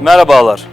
Merhabalar.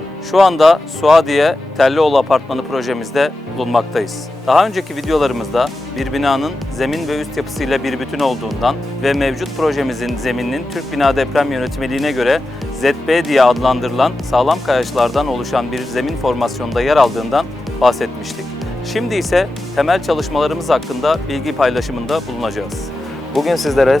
Şu anda Suadiye Tellioğlu Apartmanı projemizde bulunmaktayız. Daha önceki videolarımızda bir binanın zemin ve üst yapısıyla bir bütün olduğundan ve mevcut projemizin zemininin Türk Bina Deprem Yönetmeliğine göre ZB diye adlandırılan sağlam kayaçlardan oluşan bir zemin formasyonunda yer aldığından bahsetmiştik. Şimdi ise temel çalışmalarımız hakkında bilgi paylaşımında bulunacağız. Bugün sizlere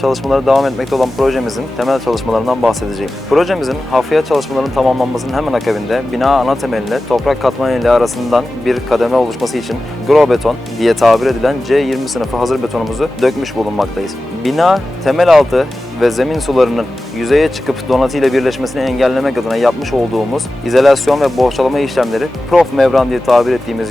çalışmaları devam etmekte olan projemizin temel çalışmalarından bahsedeceğim. Projemizin hafriyat çalışmalarının tamamlanmasının hemen akabinde bina ana temeliyle toprak katmanı ile arasından bir kademe oluşması için gro beton diye tabir edilen C20 sınıfı hazır betonumuzu dökmüş bulunmaktayız. Bina temel altı ve zemin sularının yüzeye çıkıp donatıyla birleşmesini engellemek adına yapmış olduğumuz izolasyon ve bohçalama işlemleri prof membran diye tabir ettiğimiz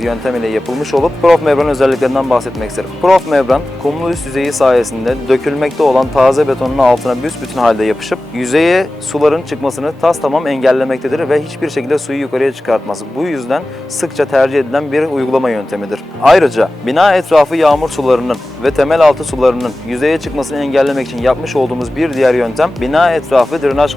yöntem ile yapılmış olup prof membran özelliklerinden bahsetmek isterim. Prof membran kumlu üst yüzeyi sayesinde dökülmekte olan taze betonun altına büsbütün halde yapışıp yüzeye suların çıkmasını tas tamam engellemektedir ve hiçbir şekilde suyu yukarıya çıkartmaz. Bu yüzden sıkça tercih edilen bir uygulama yöntemidir. Ayrıca bina etrafı yağmur sularının ve temel altı sularının yüzeye çıkmasını engellemek için yapmış olduğumuz bir diğer yöntem bina etrafı drenaj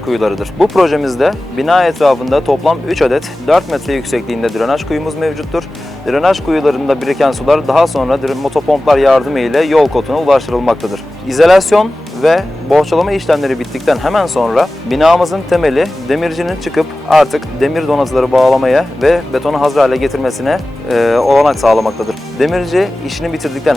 kuyularıdır. Bu projemizde bina etrafında toplam 3 adet 4 metre yüksekliğinde drenaj kuyumuz mevcuttur. Drenaj kuyularında biriken sular daha sonra motopomplar yardımı ile yol kotuna ulaştırılmaktadır. İzolasyon ve bohçalama işlemleri bittikten hemen sonra binamızın temeli demircinin çıkıp artık demir donatıları bağlamaya ve betonu hazır hale getirmesine e, olanak sağlamaktadır. Demirci işini bitirdikten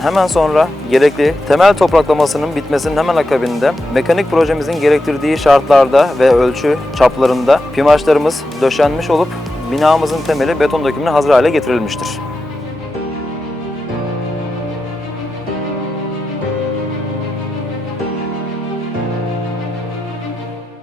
hemen sonra gerekli temel topraklamasının bitmesinin hemen akabinde mekanik projemizin gerektirdiği şartlarda ve ölçü çaplarında pimaçlarımız döşenmiş olup binamızın temeli beton dökümüne hazır hale getirilmiştir.